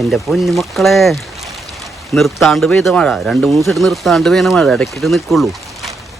എന്റെ പൊന്നു മക്കളെ. നിർത്താണ്ട് പെയ്ത മഴ. രണ്ട് മൂന്ന് ദിവസമായിട്ട് നിർത്താണ്ട് പെയ്യണ മഴ. ഇടയ്ക്കിട്ട് നിൽക്കുള്ളൂ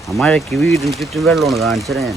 ആ മഴയ്ക്ക് വീടിന് ചുറ്റും വെള്ളമാണ് കാണിച്ചത് ഞാൻ.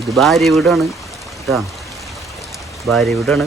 ഇത് ഭാര്യ വീടാണ് കേട്ടാ. ഭാര്യ വീടാണ്.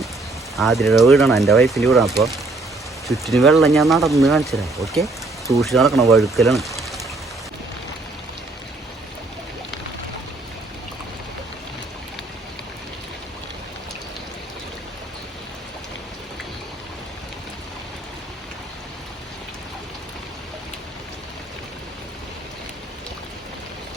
ആതിരയുടെ വീടാണ്. എന്റെ വൈഫിന്റെ വീടാണ്. അപ്പോൾ ചുറ്റിന് വെള്ളം ഞാൻ നടന്ന് കാണിച്ചുതരാം ഓക്കെ? സൂക്ഷിച്ച് നടക്കണം. വഴുക്കലാണ്.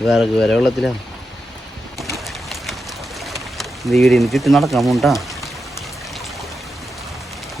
വിറക് വരെ വെള്ളത്തിലാണ് വീടിന് ചുറ്റും നടക്കാൻ പോണ്ടാ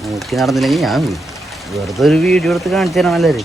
നോക്കി നടന്നില്ലെങ്കിൽ ഞാൻ വെറുതെ ഒരു വീഡിയോ എടുത്ത് കാണിച്ചു തരാം നല്ലൊരു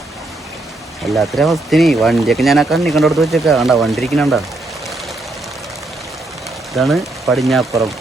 വല്ലാത്തൊരു അവസ്ഥന് വണ്ടിയൊക്കെ ഞാൻ ആ കണ്ണി കണ്ടെടുത്ത് വെച്ചേക്കാം. കണ്ട വണ്ടി ഇരിക്കണണ്ട ഇതാണ് പടിഞ്ഞാപ്പുറം.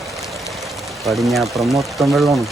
പടിഞ്ഞാപ്പുറം മൊത്തം വെള്ളമാണ്.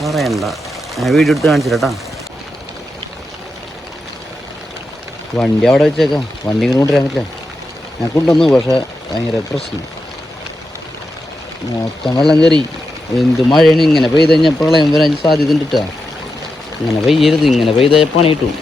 പറയണ്ട. ഞാൻ വീഡിയോ എടുത്ത് കാണിച്ചു കേട്ടാ വണ്ടി അവിടെ വെച്ചേക്കാം. വണ്ടി ഇങ്ങനെ കൊണ്ടുവരാൻ പറ്റില്ല. ഞാൻ കൊണ്ടുവന്നു പക്ഷെ ഭയങ്കര പ്രശ്നം. മൊത്തം വെള്ളം കയറി. എന്ത് മഴയാണ്? ഇങ്ങനെ പെയ്ത് കഴിഞ്ഞാൽ പ്രളയം വരാൻ സാധ്യത ഉണ്ട് കേട്ടോ ഇങ്ങനെ പെയ്യരുത് ഇങ്ങനെ പെയ്ത പണി കിട്ടും.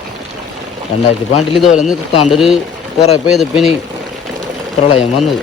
രണ്ടായിരത്തി പണ്ടിൽ ഇതുപോലെ നിർത്താണ്ടൊരു കുറേ പെയ്തപ്പിന് പ്രളയം വന്നത്.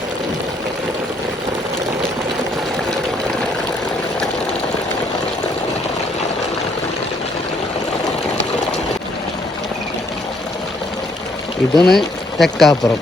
ഇതാണ് തെക്കാപ്പുറം.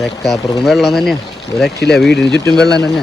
തെക്കാപ്പുറത്തും വെള്ളം തന്നെയാണ് ഒരു രക്ഷയില്ല വീടിന് ചുറ്റും വെള്ളം തന്നെ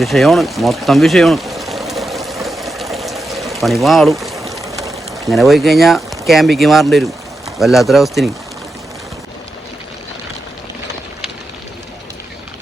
വിഷയമാണ് മൊത്തം വിഷയമാണ്. പണി പാളും. ഇങ്ങനെ പോയി കഴിഞ്ഞാൽ ക്യാമ്പിക്ക് മാറേണ്ടി വരും. വല്ലാത്തൊരവസ്ഥന്.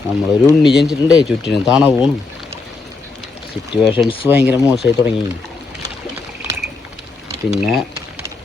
നമ്മളൊരു ഉണ്ണി ജനിച്ചിട്ടുണ്ടേ ചുറ്റിനും തണ പോണു. സിറ്റുവേഷൻസ് ഭയങ്കര മോശമായി തുടങ്ങി. പിന്നെ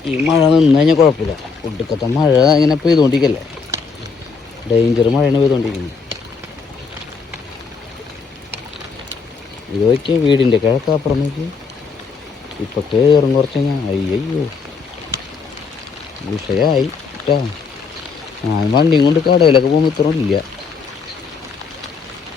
ഈ മഴ നിന്ന് കഴിഞ്ഞാൽ കുഴപ്പമില്ല. ഒടുക്കത്തെ മഴ ഇങ്ങനെ പെയ്തുകൊണ്ടിരിക്കല്ലേ ഡേഞ്ചർ മഴയാണ് പെയ്തുകൊണ്ടിരിക്കുന്നത് ഇത് നോക്കിയ വീടിന്റെ കിഴക്കപ്പുറം നോക്കി ഇപ്പൊ കയറും കുറച്ച് കഴിഞ്ഞാൽ അയ്യോ വിഷയമായി കേട്ടാ ഞാൻ വണ്ടിയും കൊണ്ട് കടയിലൊക്കെ പോകുമ്പോൾ ഇത്ര ഇല്ല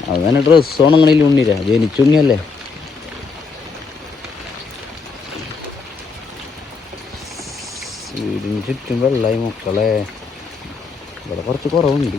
അതന്നെ ഡ്രസ്സ് ഉണങ്ങണില്ല ഉണ്ണില്ല ജനിച്ചുണ്ണിയല്ലേ വീടിന് ചുറ്റും വെള്ളമായി മക്കളെ. ഇവിടെ കുറച്ച് കുറവുണ്ട്.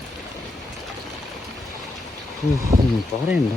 പറയണ്ട.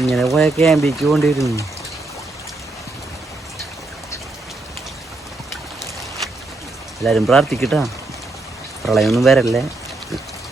ഇങ്ങനെ പോയ ക്യാമ്പിക്ക് കൊണ്ടിരുന്നു എല്ലാരും പ്രാർത്ഥിക്കട്ടാ. പ്രളയമൊന്നും വരല്ലേ?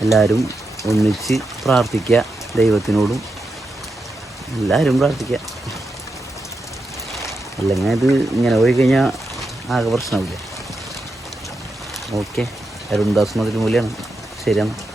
എല്ലാവരും ഒന്നിച്ച് പ്രാർത്ഥിക്കുക ദൈവത്തിനോടും. എല്ലാവരും പ്രാർത്ഥിക്കുക. അല്ലെങ്കിൽ ഇത് ഇങ്ങനെ പോയി കഴിഞ്ഞാൽ ആകെ പ്രശ്നമില്ല ഓക്കെ. അരുൺദാസ് മതിൽ മൂല്യമാണ് ശരിയാണ്.